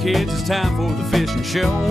kids, it's time for the fishing show.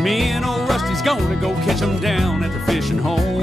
Me and old Rusty's gonna go catch 'em down at the fishing hole.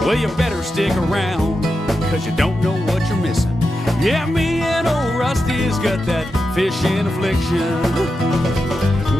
Well, you better stick around, cause you don't know what you're missing. Yeah, me and old Rusty's got that fishing affliction.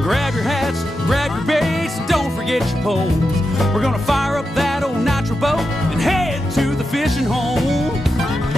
Grab your hats, grab your baits, and don't forget your poles. We're gonna fire up that old nitro boat and head to the fishing hole.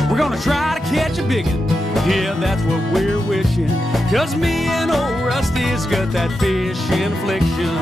We're gonna try to catch a biggin'. Yeah, that's what we're wishing. Cause me and old Rusty's got that fishing affliction.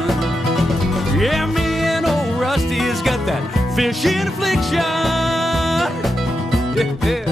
Yeah, me and old Rusty's got that fishing affliction. Yeah.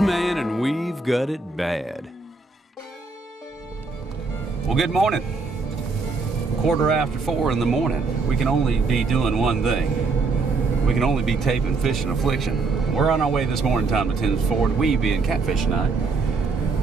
Man, and we've got it bad. Well, good morning. Quarter after four in the morning. We can only be doing one thing. We can only be taping Fishing Affliction. We're on our way this morning time to Tim's Ford, we being Catfish and I.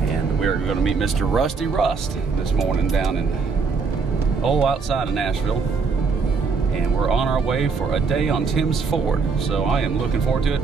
And we're going to meet Mr. Rusty Rust this morning down in, oh, outside of Nashville. And we're on our way for a day on Tim's Ford. So I am looking forward to it.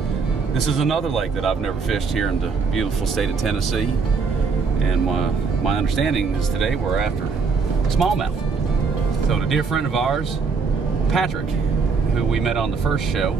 This is another lake that I've never fished here in the beautiful state of Tennessee. And my, my understanding is today we're after smallmouth. So a dear friend of ours, Patrick, who we met on the first show,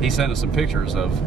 he sent us some pictures of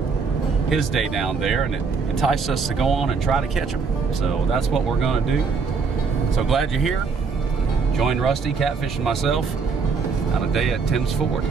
his day down there and it enticed us to go on and try to catch him. So that's what we're gonna do. So glad you're here. Join Rusty, Catfish, and myself on a day at Tim's Ford.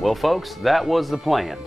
Well, folks, that was the plan.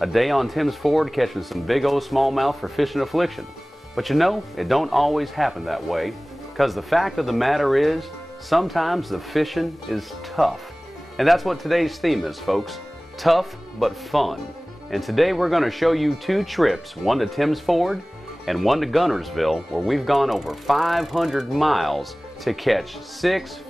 A day on Tim's Ford catching some big old smallmouth for fishing affliction. But you know, it don't always happen that way. Because the fact of the matter is, sometimes the fishing is tough. And that's what today's theme is, folks. Tough but fun. And today we're going to show you two trips, one to Tim's Ford and one to Guntersville, where we've gone over 500 miles to catch six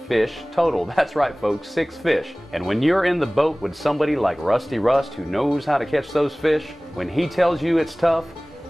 fish total. That's right, folks, six fish. And when you're in the boat with somebody like Rusty Rust who knows how to catch those fish, when he tells you it's tough,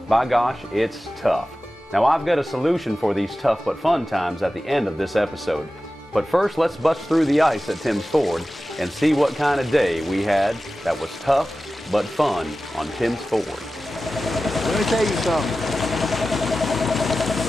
by gosh, it's tough. Now, I've got a solution for these tough but fun times at the end of this episode. But first, let's bust through the ice at Tim's Ford and see what kind of day we had that was tough but fun on Tim's Ford. Let me tell you something.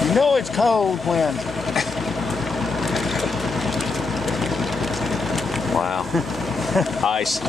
You know it's cold when. Wow. Ice.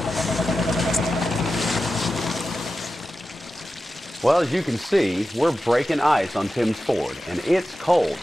Well, as you can see, we're breaking ice on Tim's Ford, and it's cold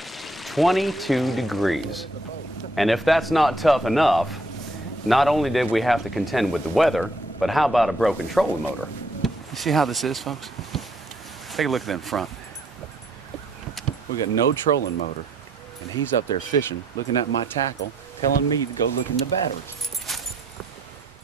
22 degrees. And if that's not tough enough, not only did we have to contend with the weather, but how about a broken trolling motor? You see how this is, folks? Take a look at that in front. We got no trolling motor, and he's up there fishing, looking at my tackle, telling me to go look in the battery.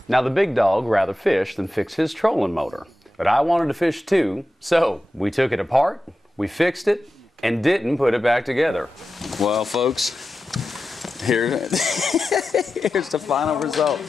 Now, the big dog rather fish than fix his trolling motor. But I wanted to fish too, so we took it apart, we fixed it, and didn't put it back together. Well, folks, here, here's the final result.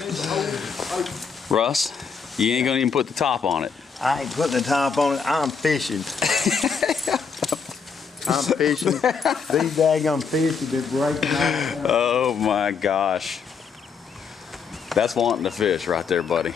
Russ, you ain't gonna even put the top on it. I ain't putting the top on it. I'm fishing. I'm fishing. These daggum fish have been breaking out. Oh my gosh. That's wanting to fish right there, buddy.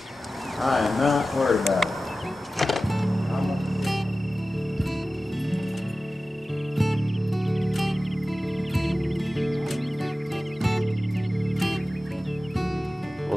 I am not worried about it.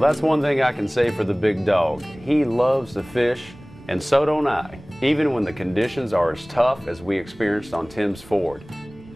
That's one thing I can say for the big dog. He loves to fish, and so don't I, even when the conditions are as tough as we experienced on Tim's Ford.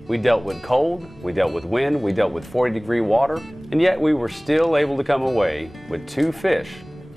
We dealt with cold, we dealt with wind, we dealt with 40 degree water, and yet we were still able to come away with two fish.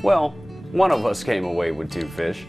Well, one of us came away with two fish.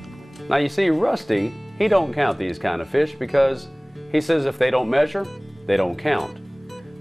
Now you see, Rusty, he don't count these kind of fish because he says if they don't measure, they don't count.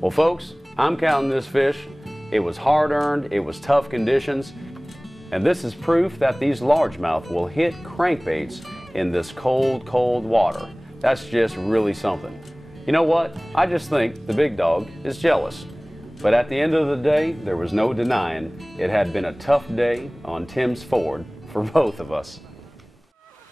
Well, folks, I'm counting this fish. It was hard earned, it was tough conditions, and this is proof that these largemouth will hit crankbaits in this cold, cold water. That's just really something. You know what? I just think the big dog is jealous. But at the end of the day, there was no denying it had been a tough day on Tim's Ford for both of us.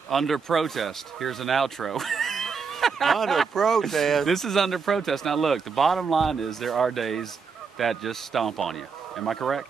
Under protest, here's an outro. Under protest. This is under protest. Now, look, the bottom line is there are days that just stomp on you. Am I correct?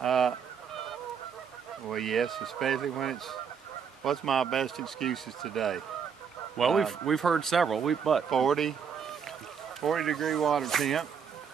Uh, well, yes, especially when it's What's my best excuses today? Well, we've we've heard several. We but 40, 40 degree water temp.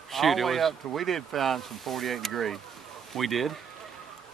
Shoot, all it the way was- up to we did find some 48 degree. we did,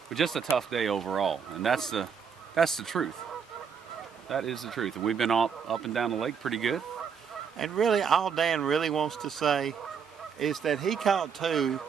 but just a tough day overall, and that's the that's the truth. That is the truth, and we've been up up and down the lake pretty good. And really, all Dan really wants to say is that he caught two,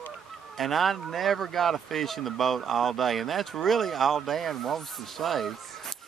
and I never got a fish in the boat all day. And that's really all Dan wants to say.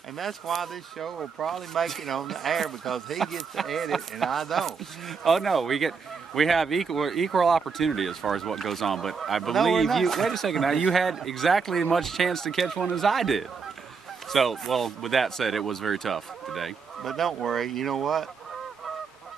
And that's why this show will probably make it on the air because he gets to edit and I don't. Oh no, we get we have equal equal opportunity as far as what goes on. But I believe not. you. Wait a second now. You had exactly as much chance to catch one as I did. So, well, with that said, it was very tough today. But don't worry, you know what?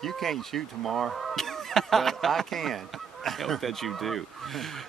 You can't shoot tomorrow, but I can. I hope that you do.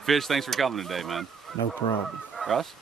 Fish, thanks for coming today, man. No problem. Russ,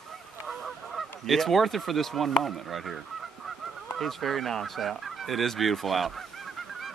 it's worth it for this one moment right here. It's very nice out. It is beautiful out.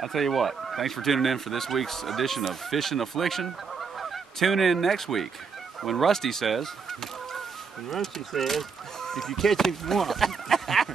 I'll tell you what, thanks for tuning in for this week's edition of Fishing Affliction. Tune in next week when Rusty says, And Rusty says, if you catch it once,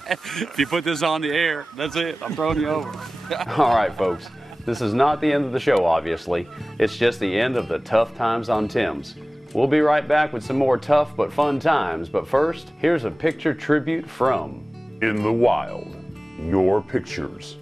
if you put this on the air, that's it. I'm throwing you over. All right, folks. This is not the end of the show, obviously. It's just the end of the tough times on Tim's. We'll be right back with some more tough but fun times. But first, here's a picture tribute from In the Wild. Your pictures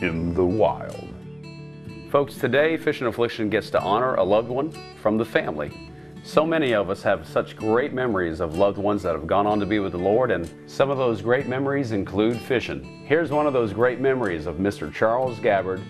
in the wild. Folks, today Fishing Affliction gets to honor a loved one from the family. So many of us have such great memories of loved ones that have gone on to be with the Lord, and some of those great memories include fishing. Here's one of those great memories of Mr. Charles Gabbard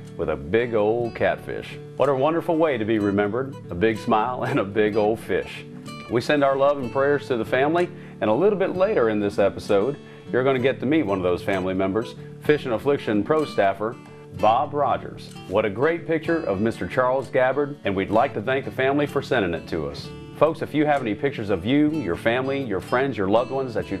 with a big old catfish. What a wonderful way to be remembered a big smile and a big old fish. We send our love and prayers to the family, and a little bit later in this episode, you're going to get to meet one of those family members, Fishin' Affliction pro staffer Bob Rogers. What a great picture of Mr. Charles Gabbard, and we'd like to thank the family for sending it to us. Folks, if you have any pictures of you, your family, your friends, your loved ones that you'd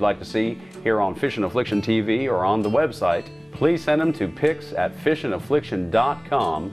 like to see here on Fishin' Affliction TV or on the website, please send them to pics at fishandaffliction.com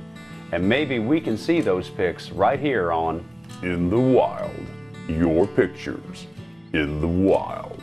and maybe we can see those pics right here on In the Wild. Your pictures in the wild.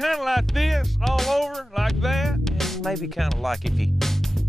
Kind of, like this, all over, like that. maybe kind of like if you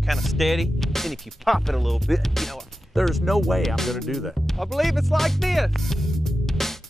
kind of steady, and if you pop it a little bit, you know. There's no way I'm going to do that. I believe it's like this.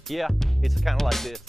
Yeah, it's kind of like this.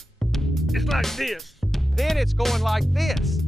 It's like this. Then it's going like this.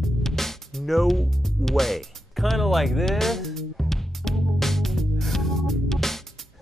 No way. Kind of like this.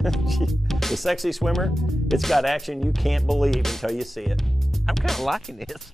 The sexy swimmer, it's got action you can't believe until you see it. I'm kind of liking this.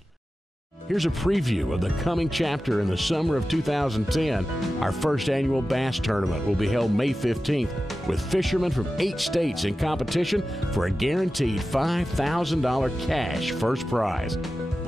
Here's a preview of the coming chapter in the summer of 2010. Our first annual bass tournament will be held May 15th with fishermen from eight states in competition for a guaranteed $5,000 cash first prize.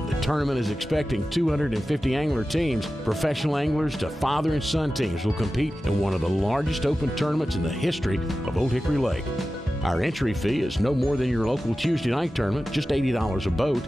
The tournament is expecting 250 angler teams. Professional anglers to father and son teams will compete in one of the largest open tournaments in the history of Old Hickory Lake. Our entry fee is no more than your local Tuesday night tournament, just $80 a boat.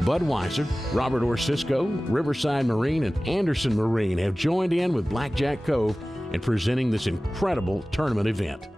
Budweiser, Robert Orsisco, Riverside Marine, and Anderson Marine have joined in with Blackjack Cove in presenting this incredible tournament event.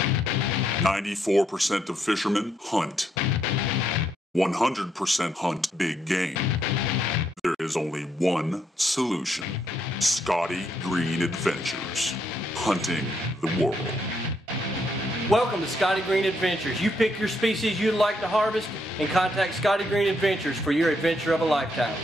94% of fishermen hunt. 100% hunt big game. There is only one solution Scotty Green Adventures. Hunting the world. Welcome to Scotty Green Adventures. You pick your species you'd like to harvest and contact Scotty Green Adventures for your adventure of a lifetime.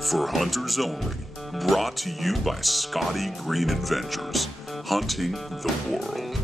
For hunters only. Brought to you by Scotty Green Adventures. Hunting the world.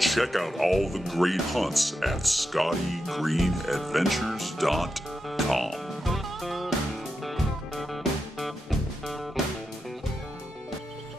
Check out all the great hunts at ScottyGreenAdventures.com.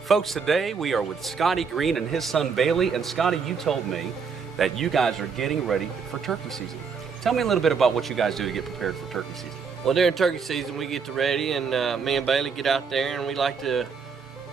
Folks, today we are with Scotty Green and his son Bailey. And Scotty, you told me that you guys are getting ready for turkey season. Tell me a little bit about what you guys do to get prepared for turkey season. Well, during turkey season, we get to ready, and uh, me and Bailey get out there, and we like to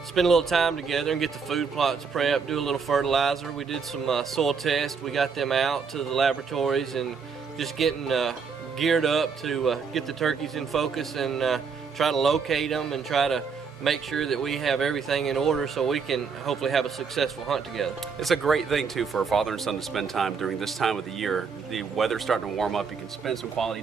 spend a little time together and get the food plots prepped, do a little fertilizer. We did some uh, soil tests. We got them out to the laboratories and just getting uh, geared up to uh, get the turkeys in focus and uh, try to locate them and try to make sure that we have everything in order so we can hopefully have a successful hunt together. It's a great thing too for a father and son to spend time during this time of the year. The weather's starting to warm up. You can spend some quality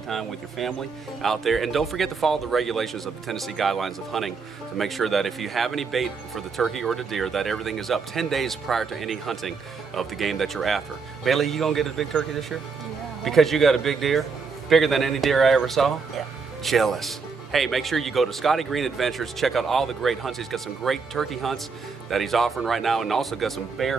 time with your family out there. And don't forget to follow the regulations of the Tennessee guidelines of hunting to make sure that if you have any bait for the turkey or the deer, that everything is up 10 days prior to any hunting of the game that you're after. Bailey, you gonna get a big turkey this year? Yeah. Because you got a big deer? Bigger than any deer I ever saw? Yeah. Jealous. Hey, make sure you go to Scotty Green Adventures, check out all the great hunts. He's got some great turkey hunts that he's offering right now, and also got some bear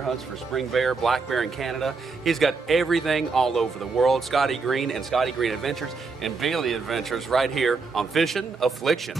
hunts for spring bear, black bear in Canada. He's got everything all over the world. Scotty Green and Scotty Green Adventures and Bailey Adventures right here on Fishing Affliction.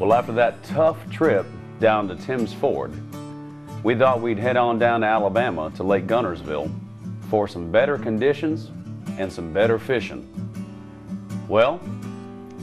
Well, after that tough trip down to Tim's Ford, we thought we'd head on down to Alabama to Lake Guntersville for some better conditions and some better fishing. Well,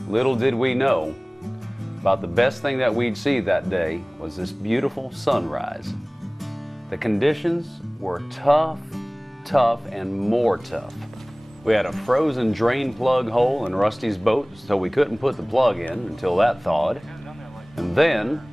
little did we know about the best thing that we'd see that day was this beautiful sunrise. The conditions were tough, tough, and more tough. We had a frozen drain plug hole in Rusty's boat, so we couldn't put the plug in until that thawed. And then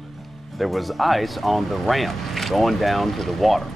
there was ice on the ramp going down to the water.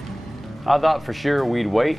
I thought for sure we'd wait,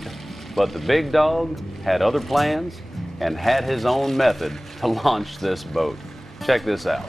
but the big dog had other plans and had his own method to launch this boat. Check this out.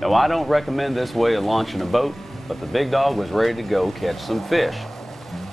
Now, I don't recommend this way of launching a boat, but the big dog was ready to go catch some fish.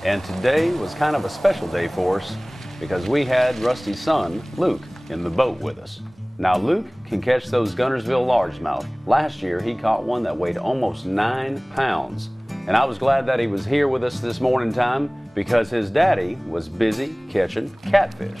And today was kind of a special day for us because we had Rusty's son, Luke, in the boat with us. Now, Luke can catch those Guntersville largemouth. Last year, he caught one that weighed almost nine pounds. And I was glad that he was here with us this morning time because his daddy was busy catching catfish.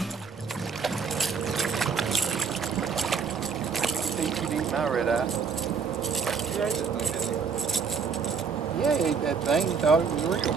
Yeah, he ate that thing. He thought it was real.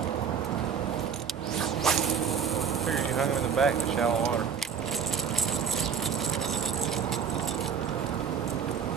Figured you hung him in the back in the shallow water.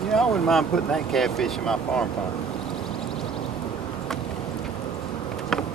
Yeah, I wouldn't mind putting that catfish in my farm pond.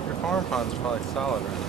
Your farm pond's probably solid right now.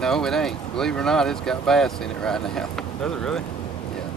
No, it ain't. Believe it or not, it's got bass in it right now. now. Does it really? Yeah.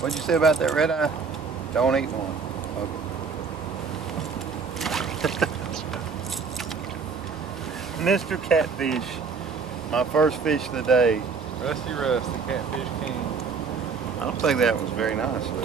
What'd you say about that red eye? Don't eat one. Okay. Mr. Catfish, my first fish of the day. Rusty Rust, the catfish king. I don't think that was very nice, Luke.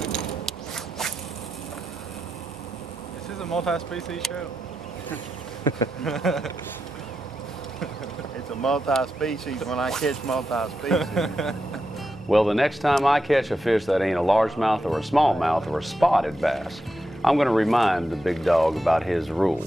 This is a multi-species show. It's a multi-species when I catch multi-species. Well, the next time I catch a fish that ain't a largemouth or a smallmouth or a spotted bass, I'm going to remind the big dog about his rule.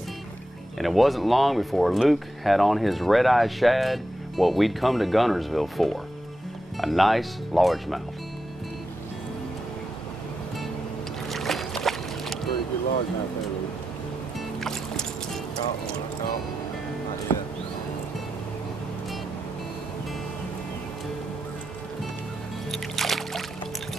And it wasn't long before Luke had on his red-eye shad what we'd come to Guntersville for, a nice largemouth. Pretty good largemouth there, Luke. Caught one, caught one.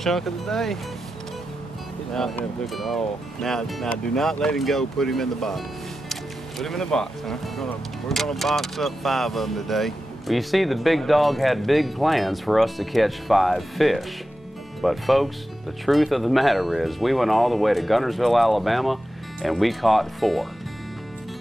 Chunk of the day. Now, look at all. now, now, do not let him go. Put him in the box. Put him in the box, huh? We're gonna, we're gonna box up five of them today. Well, you see, the big dog had big plans for us to catch five fish. But folks, the truth of the matter is we went all the way to Guntersville, Alabama, and we caught four.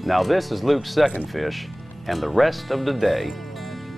Now this is Luke's second fish, and the rest of the day,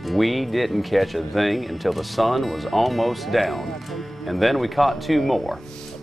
we didn't catch a thing until the sun was almost down. And then we caught two more.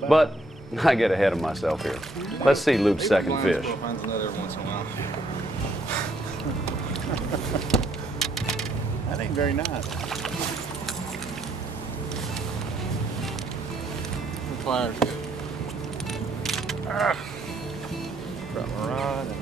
But I get ahead of myself here. Let's see Luke's second fish. Finds another every once in a while. That ain't very nice. The pliers good. Ah. Drop my rod.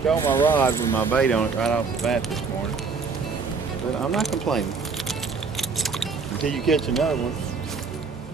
Stole my rod with my bait on it right off the bat this morning. But I'm not complaining. Until you catch another one.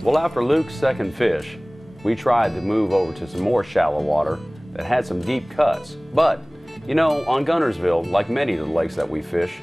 Well, after Luke's second fish, we tried to move over to some more shallow water that had some deep cuts. But, you know, on Guntersville, like many of the lakes that we fish,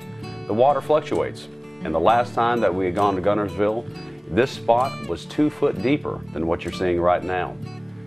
the water fluctuates. And the last time that we had gone to Guntersville, this spot was two foot deeper than what you're seeing right now.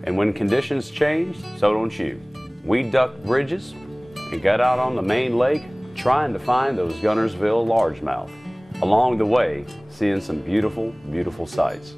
And when conditions change, so don't you. We ducked bridges and got out on the main lake trying to find those Guntersville largemouth. Along the way, seeing some beautiful, beautiful sights.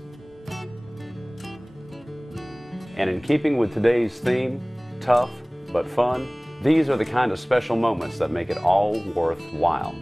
And in keeping with today's theme, tough but fun, these are the kind of special moments that make it all worthwhile.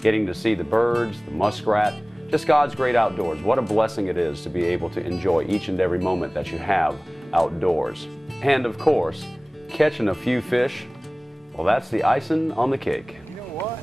Getting to see the birds, the muskrat, just God's great outdoors. What a blessing it is to be able to enjoy each and every moment that you have outdoors. And of course, catching a few fish, well, that's the icing on the cake. You know what?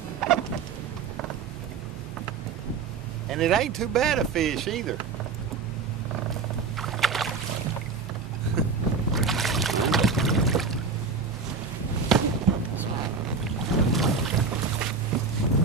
And it ain't too bad a fish either.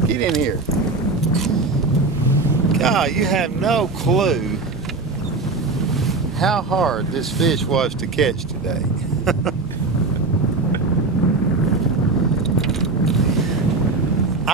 Get in here. God, you have no clue how hard this fish was to catch today.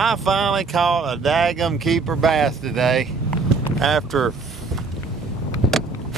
I finally caught a daggum keeper bass today after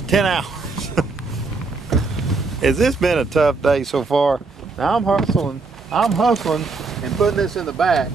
10 hours. Has this been a tough day so far? Now I'm hustling. I'm hustling and putting this in the back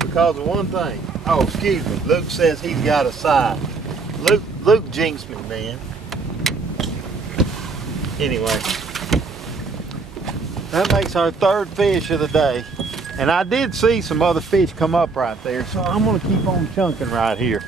because of one thing. Oh, excuse me. Luke says he's got a side. Luke, Luke jinxed me, man. Anyway, that makes our third fish of the day. And I did see some other fish come up right there, so I'm gonna keep on chunking right here.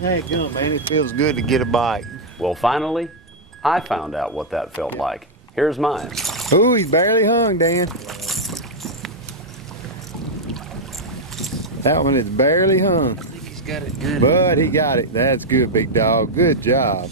Hey, go, man. It feels good to get a bite. Well, finally, I found out what that felt like. Here's mine. Ooh, he's barely hung, Dan. That one is barely hung. He's got it good. But he got it. That's good, big dog. Good job.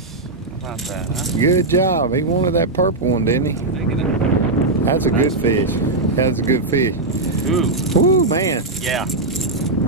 About that, huh? Good job. He wanted that purple one, didn't he? That's a good fish. That's a good fish. Ooh. Ooh, man. Yeah.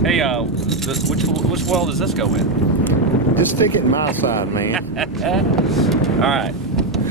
Hey, uh, the, which which well does this go in? Just stick it in my side, man. All right.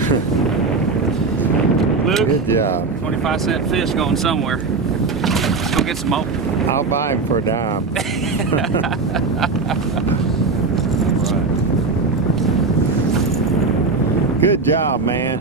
Luke, Good job. 25 cent fish going somewhere. Let's go get some more. I'll buy him for a dime. Good job, man.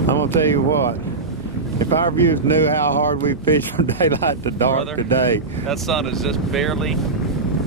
I'm gonna tell you what. If our viewers knew how hard we fished from daylight to dark Brother. today, That sun is just barely,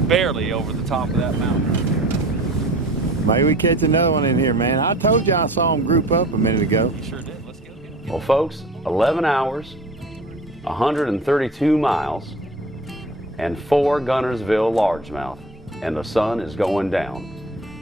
barely over the top of that mountain. maybe we catch another one in here, man. I told you I saw them group up a minute ago. Sure did. Let's go get. Well, folks, 11 hours, 132 miles, and four Guntersville largemouth, and the sun is going down.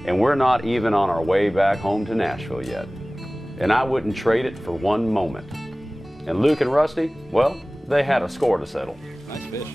And we're not even on our way back home to Nashville yet. And I wouldn't trade it for one moment. And Luke and Rusty, well, they had a score to settle. Nice fish.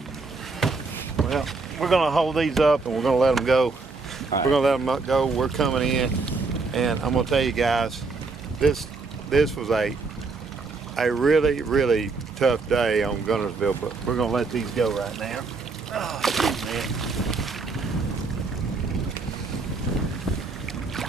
Well, we're gonna hold these up and we're gonna let them go. right. We're gonna let them go. We're coming in, and I'm gonna tell you guys, this this was a a really really tough day on Guntersville, but we're gonna let these go right now. Oh, man.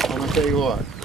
I'm gonna tell you what.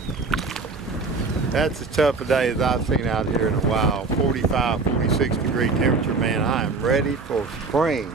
That's as tough a day as I've seen out here in a while. 45, 46 degree temperature, man. I am ready for spring.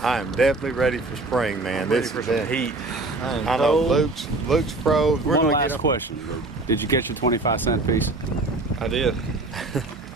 I am definitely ready for spring, man. Ready this for is some it. heat. I know Luke's Luke's froze. We're One gonna last get up. question, Luke. Did you get your 25 cent piece? I did.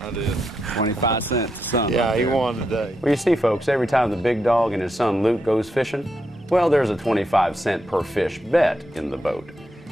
I did. 25 cents, son. Yeah, he won today. Well, you see, folks, every time the big dog and his son Luke goes fishing, well, there's a 25 cent per fish bet in the boat.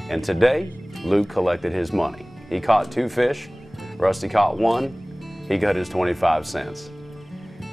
And today, Luke collected his money. He caught two fish, Rusty caught one, he got his 25 cents.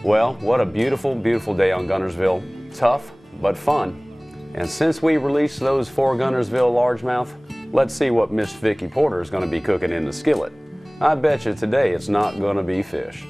Well, what a beautiful, beautiful day on Guntersville. Tough, but fun. And since we released those four Guntersville largemouth, let's see what Miss Vicki Porter is going to be cooking in the skillet. I bet you today it's not going to be fish.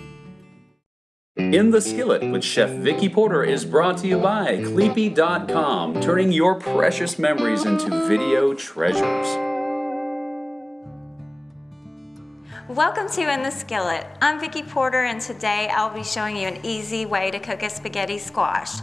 In the Skillet with Chef Vicki Porter is brought to you by Cleepy.com, turning your precious memories into video treasures. Welcome to In the Skillet. I'm Vicki Porter and today I'll be showing you an easy way to cook a spaghetti squash.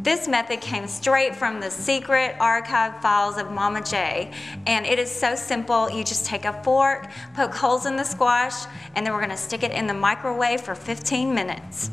This method came straight from the secret archive files of Mama J and it is so simple. You just take a fork, poke holes in the squash and then we're going to stick it in the microwave for 15 minutes.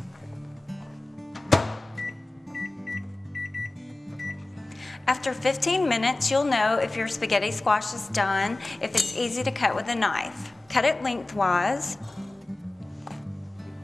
After 15 minutes, you'll know if your spaghetti squash is done, if it's easy to cut with a knife. Cut it lengthwise.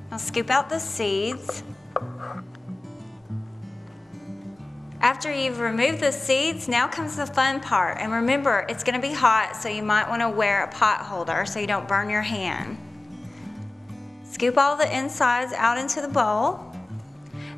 Now scoop out the seeds. After you've removed the seeds, now comes the fun part. And remember, it's gonna be hot, so you might wanna wear a pot holder so you don't burn your hand. Scoop all the insides out into the bowl.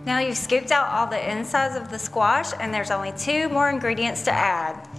Now you've scooped out all the insides of the squash and there's only two more ingredients to add.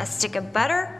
A stick of butter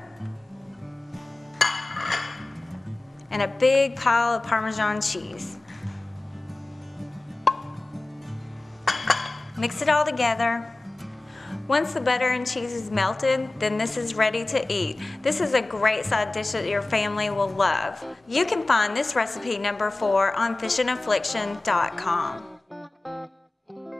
and a big pile of Parmesan cheese. Mix it all together. Once the butter and cheese is melted, then this is ready to eat. This is a great side dish that your family will love. You can find this recipe number four on fishandaffliction.com.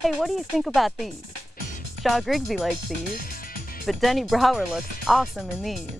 Hey, what do you think about these? Shaw Grigsby likes these, but Denny Brauer looks awesome in these.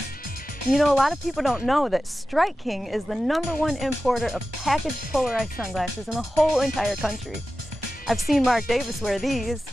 You know, a lot of people don't know that Strike King is the number one importer of packaged polarized sunglasses in the whole entire country. I've seen Mark Davis wear these,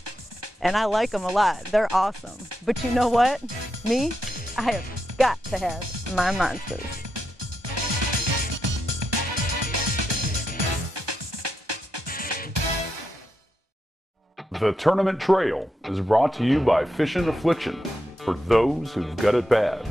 and I like them a lot. They're awesome. But you know what? Me, I have got to have my monsters. The Tournament Trail is brought to you by Fishin' Affliction for those who've got it bad.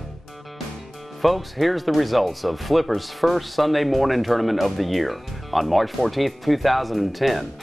Folks, here's the results of Flipper's first Sunday morning tournament of the year on March 14, 2010.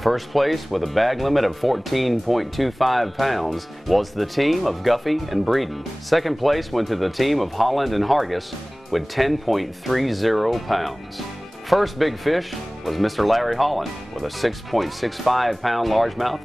First place with a bag limit of 14.25 pounds was the team of Guffey and Breeden. Second place went to the team of Holland and Hargis with 10.30 pounds. First big fish was Mr. Larry Holland with a 6.65 pound largemouth,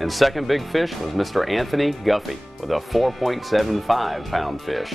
and second big fish was Mr. Anthony Guffey with a 4.75 pound fish.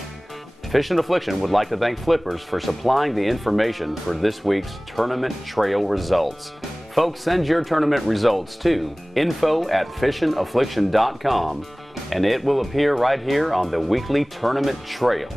Fishin' Affliction would like to thank Flippers for supplying the information for this week's tournament trail results. Folks, send your tournament results to info at fishandaffliction.com and it will appear right here on the weekly tournament trail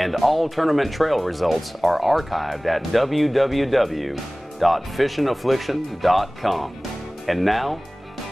and all tournament trail results are archived at www.fishingaffliction.com. And now,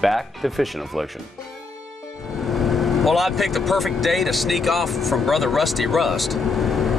back to Fishing Affliction. Well, I picked the perfect day to sneak off from Brother Rusty Rust.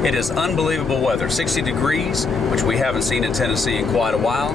It is unbelievable weather, 60 degrees, which we haven't seen in Tennessee in quite a while.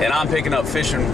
And I'm picking up Fishing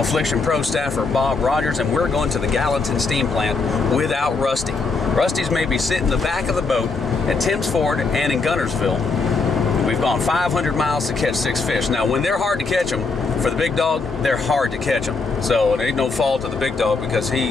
Affliction Pro staffer Bob Rogers, and we're going to the Gallatin Steam Plant without Rusty. Rusty's maybe sitting in the back of the boat at Tim's Ford and in Guntersville. We've gone 500 miles to catch six fish. Now, when they're hard to catch them, for the big dog, they're hard to catch them. So it ain't no fault of the big dog because he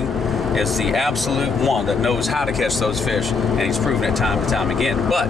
is the absolute one that knows how to catch those fish, and he's proven it time and time again. But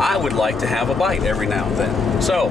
I would like to have a bite every now and then. So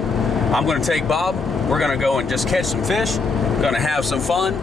I'm going to take Bob. We're going to go and just catch some fish. Going to have some fun,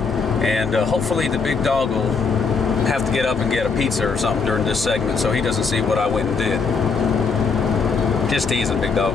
and uh, hopefully the big dog will have to get up and get a pizza or something during this segment so he doesn't see what I went and did. Just teasing, big dog.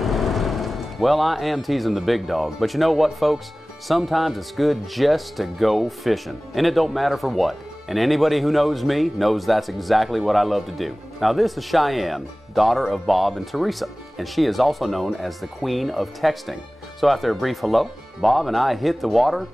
Well, I am teasing the big dog, but you know what, folks? Sometimes it's good just to go fishing, and it don't matter for what. And anybody who knows me knows that's exactly what I love to do. Now, this is Cheyenne, daughter of Bob and Teresa, and she is also known as the Queen of Texting. So, after a brief hello, Bob and I hit the water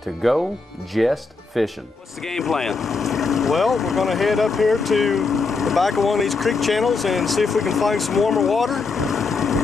to go just fishing. What's the game plan? Well, we're going to head up here to the back of one of these creek channels and see if we can find some warmer water.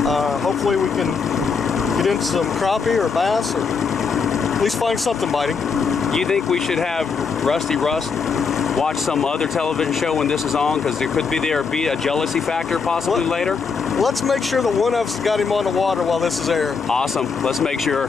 Uh, hopefully, we can get into some crappie or bass, or at least find something biting. You think we should have Rusty Rust watch some other television show when this is on? Because there could be there be a jealousy factor possibly Let, later. Let's make sure that one of us got him on the water while this is airing. Awesome. Let's make sure.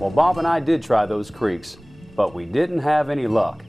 Well, Bob and I did try those creeks, but we didn't have any luck.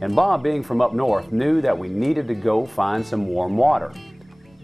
And Bob, being from up north, knew that we needed to go find some warm water.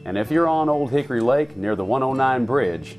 And if you're on Old Hickory Lake near the 109 bridge,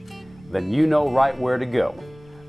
then you know right where to go.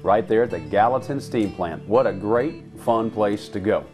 Right there at the Gallatin Steam Plant. What a great, fun place to go.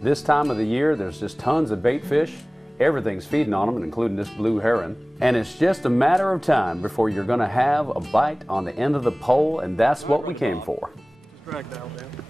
This time of the year, there's just tons of bait fish. Everything's feeding on them, including this blue heron. And it's just a matter of time before you're going to have a bite on the end of the pole, and that's what we came for. Just drag that one down.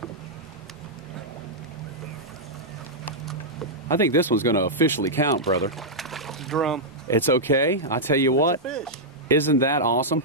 I think this one's going to officially count, brother. Drum. It's okay. I tell you what, Fish. isn't that awesome?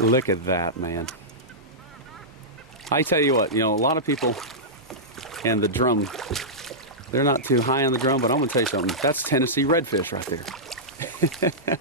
Look at that, man. I tell you what, you know, a lot of people and the drum, they're not too high on the drum, but I'm going to tell you something. That's Tennessee redfish right there.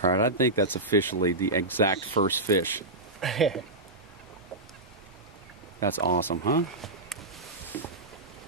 All right, I think that's officially the exact first fish. That's awesome, huh?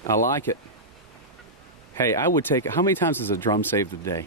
I like it. Hey, I would take. How many times does a drum save the day?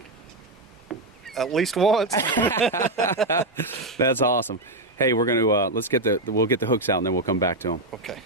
At least once. That's awesome. Hey, we're gonna uh, let's get the we'll get the hooks out and then we'll come back to them. Okay.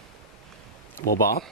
Well, Bob,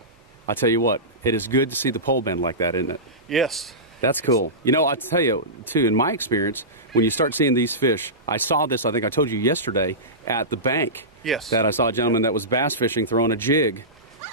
I tell you what, it is good to see the pole bend like that, isn't it? Yes. That's cool. You know, I tell you too, in my experience, when you start seeing these fish, I saw this. I think I told you yesterday at the bank. Yes. That I saw a gentleman that was bass fishing throwing a jig,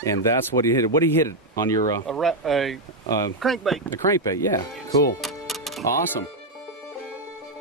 and that's what he hit. What he hit it on your uh, A, ra- a uh, crankbait. The crankbait, yeah. Cool. Awesome.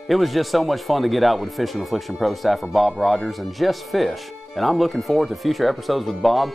It was just so much fun to get out with Fishing Affliction Pro staffer Bob Rogers and just fish. And I'm looking forward to future episodes with Bob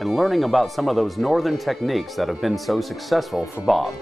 and learning about some of those northern techniques that have been so successful for Bob.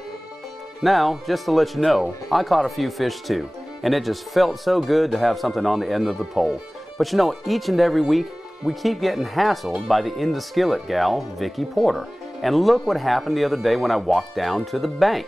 Now, just to let you know, I caught a few fish too, and it just felt so good to have something on the end of the pole. But you know, each and every week, we keep getting hassled by the in the skillet gal, Vicki Porter. And look what happened the other day when I walked down to the bank.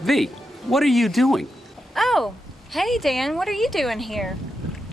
V, what are you doing? Oh, hey Dan, what are you doing here?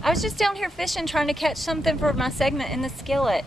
I was just down here fishing trying to catch something for my segment in the skillet.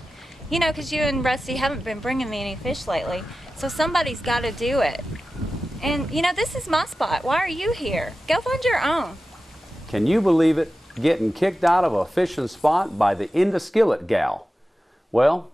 You know, 'cause you and Rusty haven't been bringing me any fish lately, so somebody's got to do it. And you know, this is my spot. Why are you here? Go find your own. Can you believe it? Getting kicked out of a fishing spot by the in the skillet gal. Well,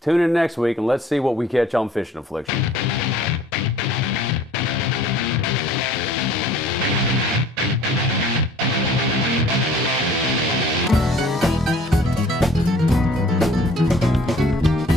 tune in next week and let's see what we catch on Fishing Affliction.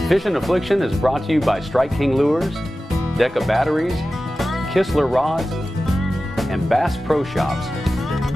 Fishing Affliction is brought to you by Strike King Lures, Deka Batteries, Kistler Rods, and Bass Pro Shops.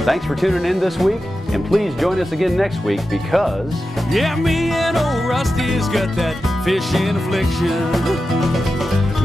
Thanks for tuning in this week, and please join us again next week because Yeah, me and old Rusty's got that fishing affliction.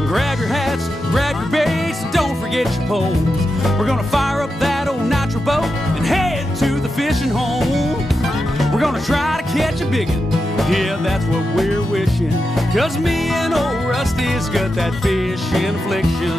Grab your hats, grab your baits, don't forget your poles. We're gonna fire up that old nitro boat and head to the fishing home. We're gonna try to catch a biggin'. Yeah, that's what we're wishing. Cause me and old Rusty's got that fishing affliction.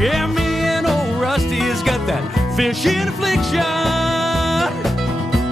Yeah, me and old Rusty's got that fishing affliction.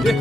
Yeah.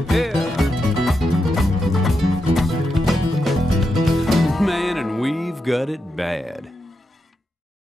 Man, and we've got it bad.